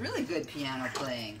really good piano playing.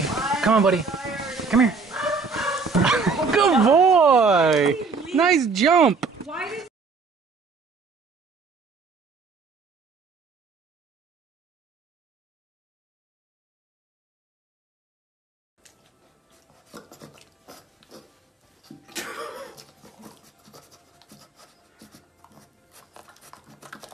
Come on, buddy. Come here. Good boy. Nice jump.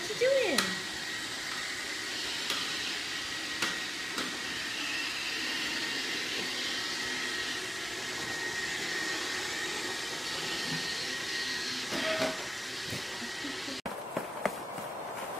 What you doing?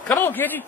Come on, kitty.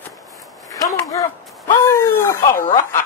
Come on, girl. Oh, all right.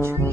Come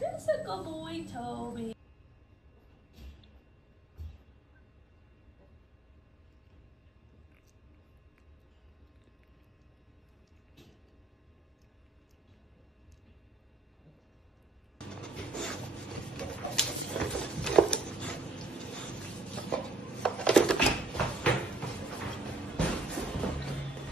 That's a good boy, Toby.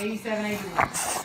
Eighty-seven, eighty-one.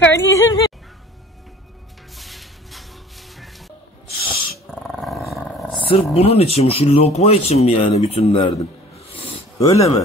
Party. Sırf bunun için mi? Şu lokma için mi yani bütün derdin? Öyle mi?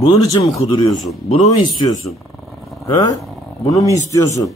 Bunun için mi kuduruyorsun? Bunu mu istiyorsun? Ha? Bunu mu istiyorsun?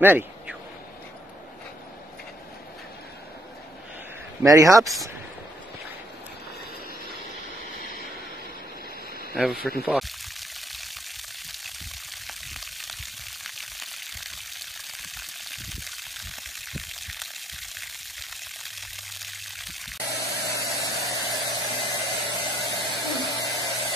Maddie. Maddie hops. I have a freaking fox.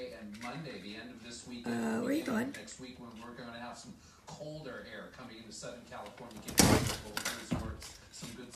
Sunday and Monday, the end of this week. Uh, where are you going? Next week, when we're going to have some colder air coming into Southern California, giving people resorts some good.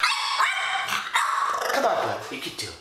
Come on, bud. You could do it.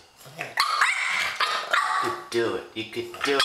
You could do it. You could do it.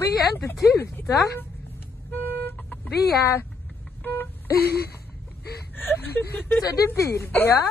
Vi är inte tuta. Vi är... Så det vill vi ja.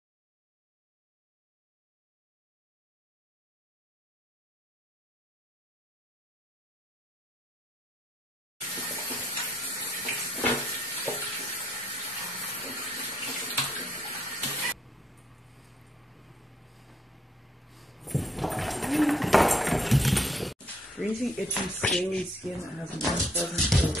Greasy, itchy, scaly skin that has an unpleasant odor.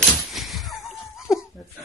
That's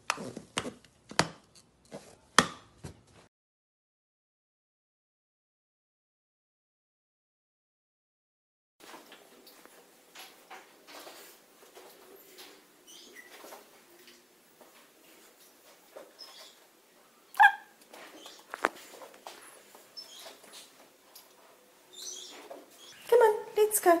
Come on, let's go.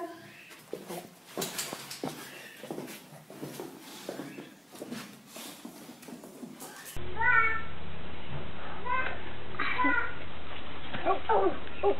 Oh, oh, oh.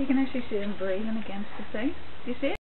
You can actually see them breathing against the thing. Do you see it?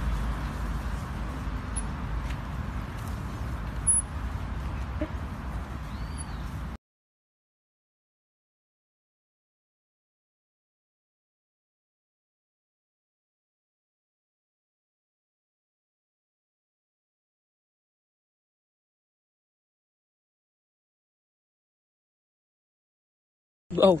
Oh.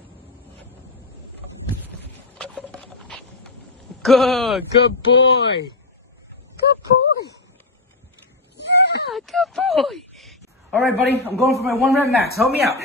Good, good boy. Good boy. Yeah, good boy. All right, buddy. I'm going for my one rep max. Help me out.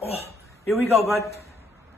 Oh, here we go, bud.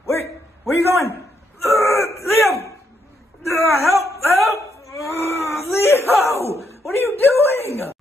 Where, where you going? Uh, Leo! Uh, help! Help! Uh, Leo! What are you doing?